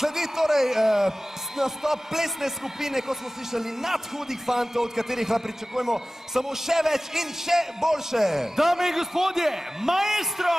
Sledi torej uh, nastop plesne skupine, kot smo slišali, nadhudih fantov, od katerih lahko pričakujemo samo še več in še boljše. Dame in gospodje, maestro!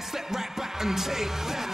Step right back and take that.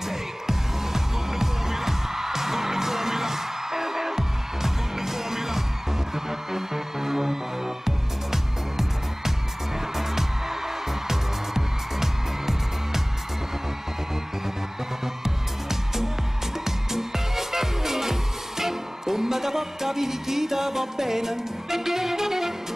Take. Formula, formula, formula. Da porta picchita va bene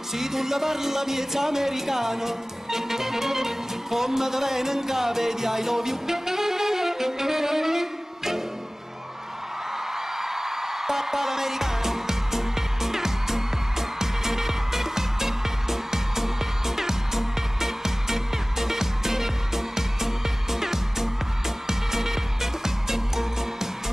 Se tu la parla miezza americano. Come da cave di I love you. Papà l'americano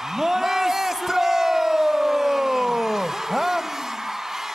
Maestro! Ha?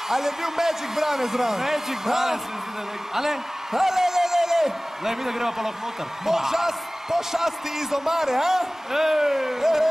Ali je bil Magic Brane zraven? Magic danes se mi zdi, da je nek- Ale, Ale, le, le, le. le, mi da gremo pa lahko noter. Pošast, pošasti iz omare, ha? Ej! Ej!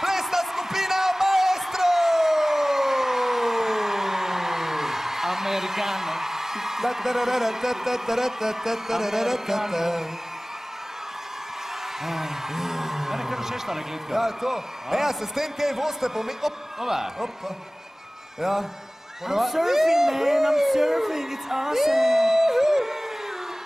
Plesna skupina Maestro! Americano. Mene kar všeč ta rekletka. Ja, to. Ja, se s tem kaj boste pomeni. Op, Ova. op. Ja. Ponava- surfing, man. I'm surfing. It's awesome.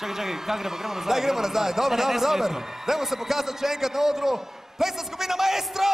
Čakaj, čakaj, kaj gremo? Gremo nazaj. Zdaj gremo nazaj. Dobro, ne, dobro, dobro. Dajmo se pokazati še enkrat na odru. Plesna skupina Maestro!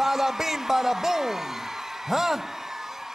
Bada bim, bada bum. Ha?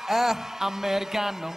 Eh, Americano.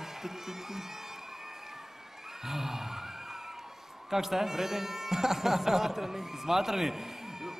Kak ste, vredi? Zmatrani. Zmatrani.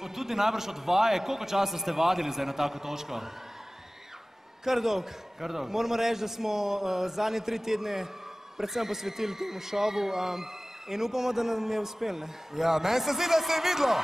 Od tudi najbrž od vaje, koliko časa ste vadili za eno tako točko? Kar dolg. Kar dolgo. Moramo reči, da smo uh, zadnje tri tedne predvsem posvetili temu šovu um, in upamo, da nam je uspelo. ne. ja, meni se zdi, da se je videlo.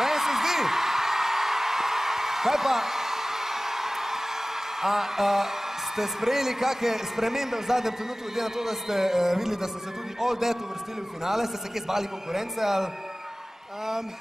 Meni se zdi. Kaj pa? A, a, ste sprejeli kakšne spremembe v zadnjem trenutku, glede na to, da ste uh, videli, da ste se tudi All Dead uvrstili v finale, ste se kje zbali konkurence ali? Um,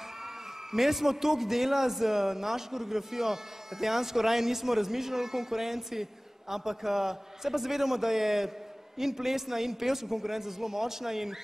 imeli smo toliko dela z uh, našo koreografijo, da dejansko raje nismo razmišljali o konkurenci, ampak uh, se pa zavedamo, da je in plesna, in pevska konkurenca zelo močna in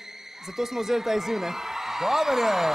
zato smo vzeli ta izziv. ne. Dobro je,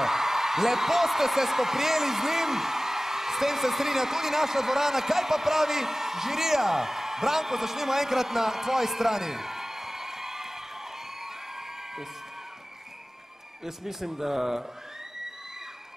lepo ste se spoprijeli z njim, s tem se strinja tudi naša dvorana. Kaj pa pravi žirija? Branko, začnemo enkrat na tvoji strani. Jaz, jaz mislim, da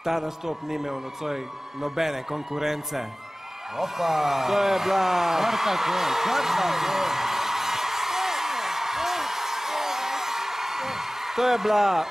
ta nastop ni imel nocoj nobene konkurence. Opa. To je bila, Kar tako, kar tako. to je bila,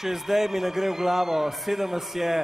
še zdaj mi ne gre v glavo, sedem vas je,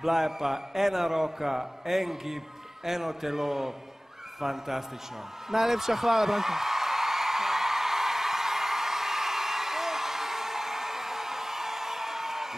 bila je pa ena roka, en gib, eno telo, fantastično. Najlepša hvala, Branko.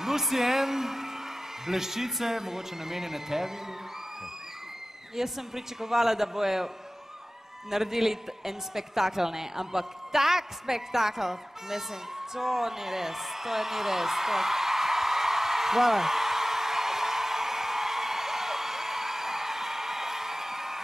Lucien, bleščice, mogoče namenjene tebi. Jaz sem pričakovala, da bojo naredili en spektakel, ne? ampak tak spektakel, mislim, to ni res, to je ni res. To... Hvala.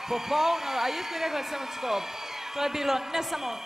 Popolno, a jaz bi rekla samo tako, to je bilo ne samo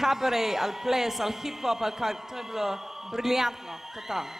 kabaret ali ples ali hip-hop ali kaj, to je bilo briljantno, totalno.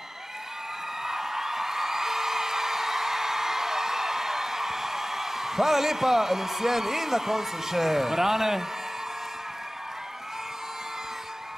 Hvala lepa, Lucien, in na koncu še. Brane,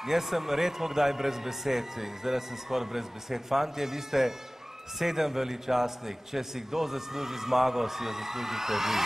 Jaz sem redko kdaj brez besed in zdaj sem skoraj brez besed. Fantje, vi ste sedem veličastnik. Če si kdo zasluži zmago, si jo zaslužite vi.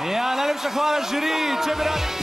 Ja, najlepša hvala žiri, če bi radi.